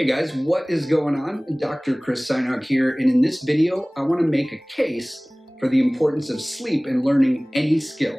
Hey guys, what is going on? Dr. Chris Sajnog here, and in this video, I want to make a case for the importance of sleep in learning any skill.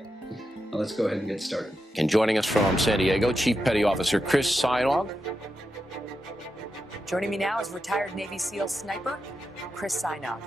Now let's go ahead and get started. And joining us from San Diego, Chief Petty Officer Chris Sajnog. Joining me now is retired Navy SEAL sniper Chris Sajnog.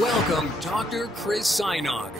Welcome, Dr. Chris Sajnog.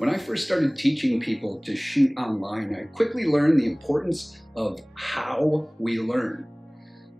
When I first started teaching people to shoot online, I quickly learned the importance of how we learn.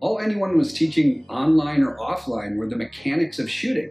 All anyone was teaching online or offline were the mechanics of shooting.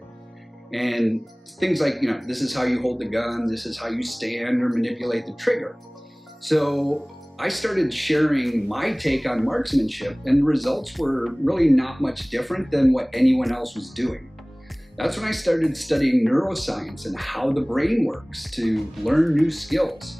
And things like, you know, this is how you hold the gun, this is how you stand or manipulate the trigger. So I started sharing my take on marksmanship, and the results were really not much different than what anyone else was doing. That's when I started studying neuroscience and how the brain works to learn new skills.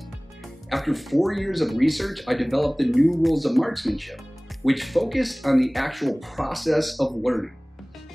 After four years of research, I developed the new rules of marksmanship, which focused on the actual process of learning.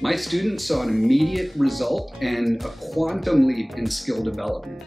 My students saw an immediate result and a quantum leap in skill development.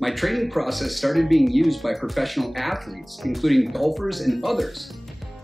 My training process started being used by professional athletes, including golfers and others.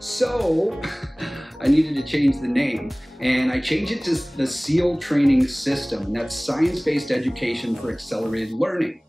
So, I needed to change the name, and I changed it to the SEAL Training System, and that's Science-Based Education for Accelerated Learning.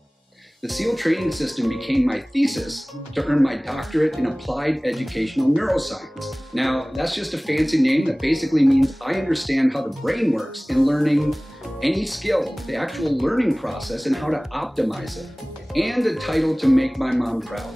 The SEAL Training System became my thesis to earn my doctorate in Applied Educational Neuroscience. Now, that's just a fancy name that basically means I understand how the brain works in learning any skill, the actual learning process, and how to optimize it, and a title to make my mom proud.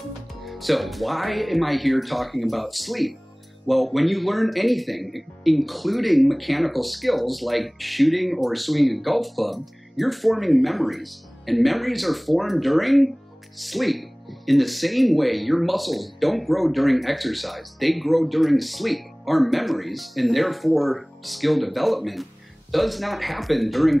So, why am I here talking about sleep? Well, when you learn anything, including mechanical skills like shooting or swinging a golf club, you're forming memories. And memories are formed during sleep. In the same way, your muscles don't grow during exercise, they grow during sleep. Our memories, and therefore skill development, does not happen during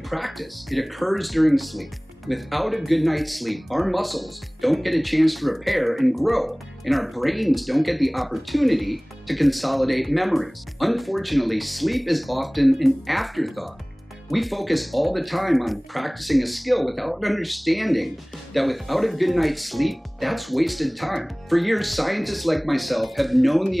practice. It occurs during sleep. Without a good night's sleep, our muscles don't get a chance to repair and grow, and our brains don't get the opportunity to consolidate memories. Unfortunately, sleep is often an afterthought. We focus all the time on practicing a skill without understanding that without a good night's sleep, that's wasted time. For years, scientists like myself have known the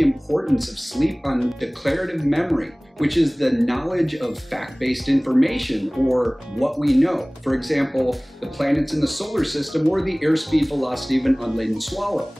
importance of sleep on declarative memory, which is the knowledge of fact-based information or what we know. For example, the planets in the solar system or the airspeed velocity of an unladen swallow.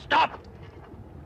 Stop!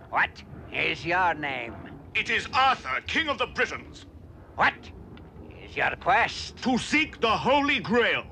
What is your name? It is Arthur, King of the Britons. What is your quest? To seek the Holy Grail.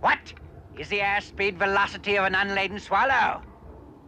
What is the airspeed velocity of an unladen swallow?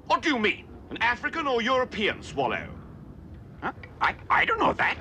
What do you mean? An African or European swallow? I, I don't know that.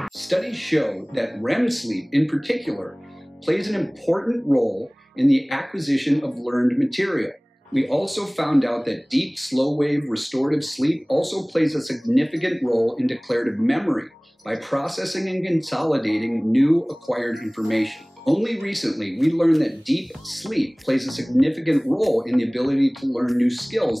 Studies show that REM sleep, in particular, plays an important role in the acquisition of learned material. We also found out that deep, slow wave restorative sleep also plays a significant role in declarative memory by processing and consolidating new acquired information. Only recently, we learned that deep sleep plays a significant role in the ability to learn new skills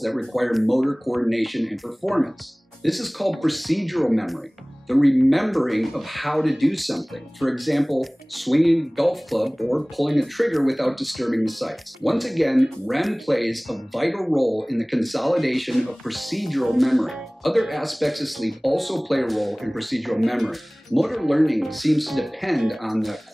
that require motor coordination and performance. This is called procedural memory, the remembering of how to do something. For example, swinging a golf club or pulling a trigger without disturbing the sights. Once again, REM plays a vital role in the consolidation of procedural memory. Other aspects of sleep also play a role in procedural memory. Motor learning seems to depend on the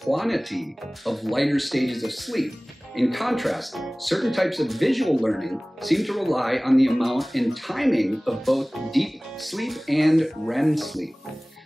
quantity of lighter stages of sleep. In contrast, certain types of visual learning seem to rely on the amount and timing of both deep sleep and REM sleep.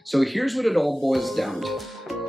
So here's what it all boils down to.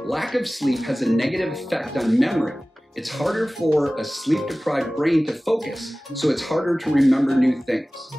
Lack of sleep has a negative effect on memory. It's harder for a sleep-deprived brain to focus, so it's harder to remember new things.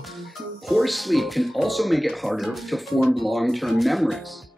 Poor sleep can also make it harder to form long-term memories.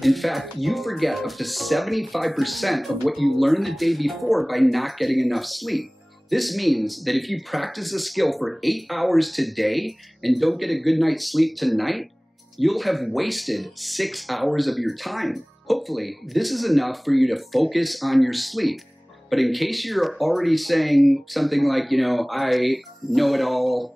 In fact, you forget up to 75% of what you learned the day before by not getting enough sleep. This means that if you practice a skill for eight hours today and don't get a good night's sleep tonight, you'll have wasted six hours of your time. Hopefully, this is enough for you to focus on your sleep. But in case you're already saying something like, you know, I know it all,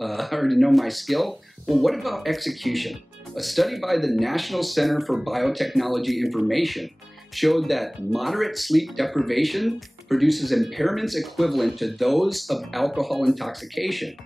uh, I already know my skill, well, what about execution? A study by the National Center for Biotechnology Information showed that moderate sleep deprivation produces impairments equivalent to those of alcohol intoxication.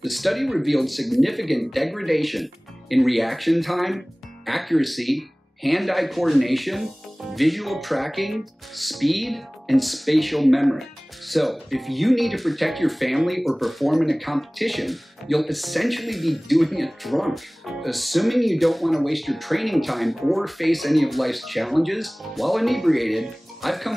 The study revealed significant degradation in reaction time, accuracy, hand eye coordination, visual tracking, speed, and spatial memory. So, if you need to protect your family or perform in a competition, you'll essentially be doing it drunk. Assuming you don't want to waste your training time or face any of life's challenges while inebriated, I've come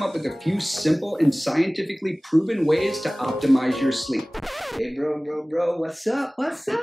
up with a few simple and scientifically proven ways to optimize your sleep. Hey, bro, bro, bro, what's up? What's up?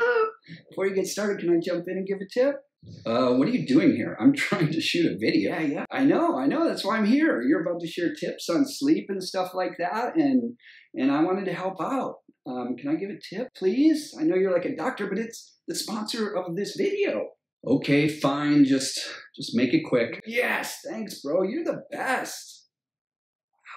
Before you get started, can I jump in and give a tip? Uh, what are you doing here? I'm trying to shoot a video. Yeah, yeah. I know, I know. That's why I'm here. You're about to share tips on sleep and stuff like that, and and I wanted to help out. Um, can I give a tip, please? I know you're like a doctor, but it's the sponsor of this video. Okay, fine. Just just make it quick. Yes, thanks, bro. You're the best.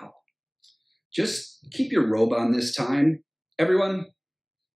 Wow. Just keep your robe on this time. Everyone,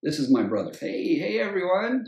this is my brother. Hey, hey, everyone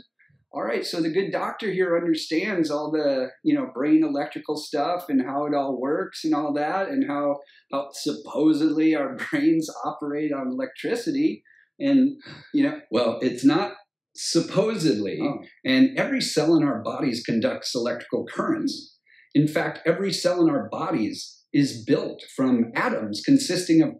all right, so the good doctor here understands all the, you know, brain electrical stuff and how it all works and all that and how, how supposedly our brains operate on electricity. And, you know, well, it's not supposedly. Oh. And every cell in our bodies conducts electrical currents. In fact, every cell in our bodies is built from atoms consisting of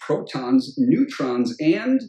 protons, neutrons, and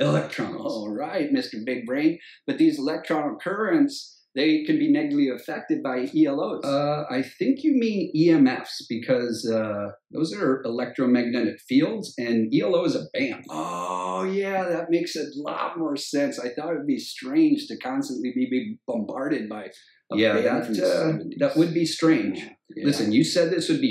electrons. All right, Mr. Big Brain. But these electron currents, they can be negatively affected by ELOs. Uh, I think you mean EMFs because uh, those are electromagnetic fields and ELO is a band. Oh, yeah, that makes a lot more sense. I thought it would be strange to constantly be bombarded by. Yeah, that, uh, that would be strange. Yeah. Listen, you said this would be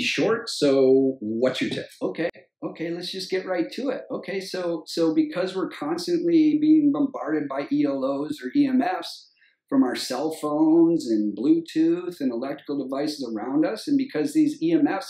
short, so what's your tip? Okay okay let's just get right to it okay so so because we're constantly being bombarded by elos or emfs from our cell phones and bluetooth and electrical devices around us and because these emfs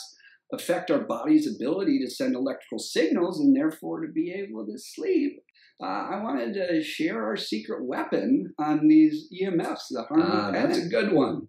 affect our body's ability to send electrical signals and therefore to be able to sleep uh, I wanted to share our secret weapon on these EMFs, the Harmoni uh, That's a good one.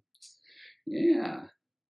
Yeah.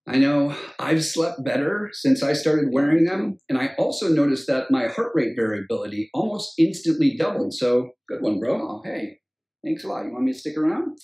I know I've slept better since I started wearing them, and I also noticed that my heart rate variability almost instantly doubled. So, good one, bro. Oh, hey, thanks a lot. You want me to stick around?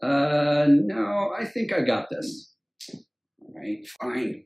Uh, no, I think I got this. All right, fine.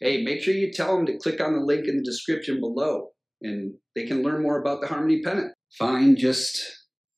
Hey, make sure you tell them to click on the link in the description below, and they can learn more about the Harmoni Pendant. Fine, just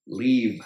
leave.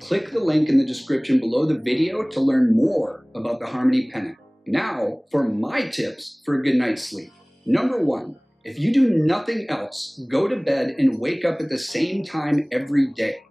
Click the link in the description below the video to learn more about the Harmoni Pendant. Now, for my tips for a good night's sleep. Number one, if you do nothing else, go to bed and wake up at the same time every day.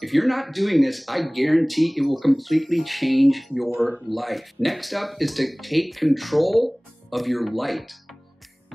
If you're not doing this, I guarantee it will completely change your life. Next up is to take control of your light.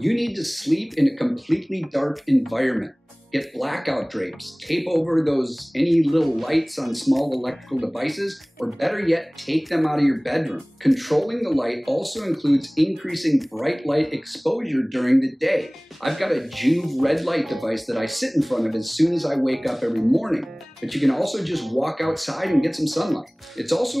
You need to sleep in a completely dark environment. Get blackout drapes, tape over those any little lights on small electrical devices, or better yet, take them out of your bedroom. Controlling the light also includes increasing bright light exposure during the day. I've got a Joovv red light device that I sit in front of as soon as I wake up every morning, but you can also just walk outside and get some sunlight. It's also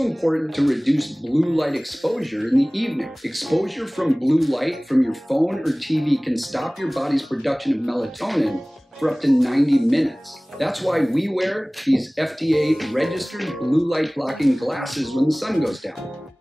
important to reduce blue light exposure in the evening. Exposure from blue light from your phone or TV can stop your body's production of melatonin for up to 90 minutes. That's why we wear these FDA registered blue light blocking glasses when the sun goes down.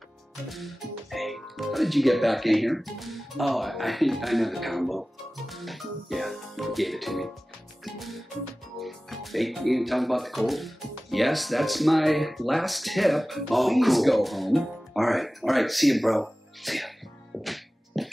Hey, how did you get back in here? Oh, I, I know the combo. Yeah, you gave it to me. Hey, you gonna talk about the cold? Yes, that's my last tip. Oh, Please cool. go home. All right, all right. See you, bro. See ya.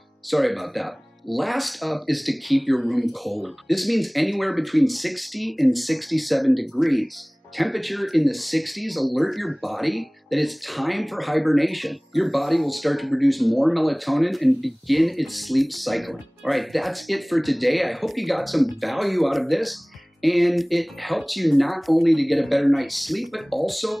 Sorry about that. Last up is to keep your room cold. This means anywhere between 60 and 67 degrees. Temperature in the 60s alert your body that it's time for hibernation. Your body will start to produce more melatonin and begin its sleep cycling. All right, that's it for today. I hope you got some value out of this and it helps you not only to get a better night's sleep, but also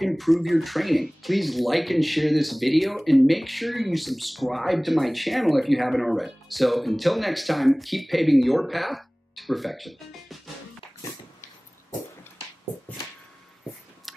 improve your training. Please like and share this video and make sure you subscribe to my channel if you haven't already. So until next time, keep paving your path to perfection.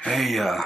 Hey, uh,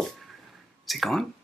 Is he gone?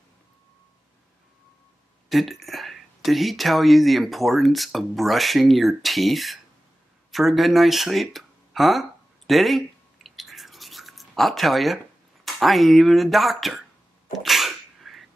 Did did he tell you the importance of brushing your teeth for a good night's sleep? Huh? Did he? I'll tell you, I ain't even a doctor.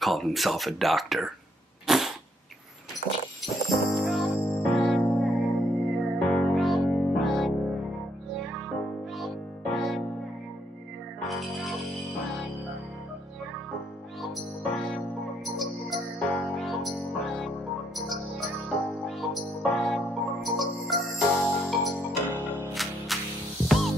Called himself a doctor.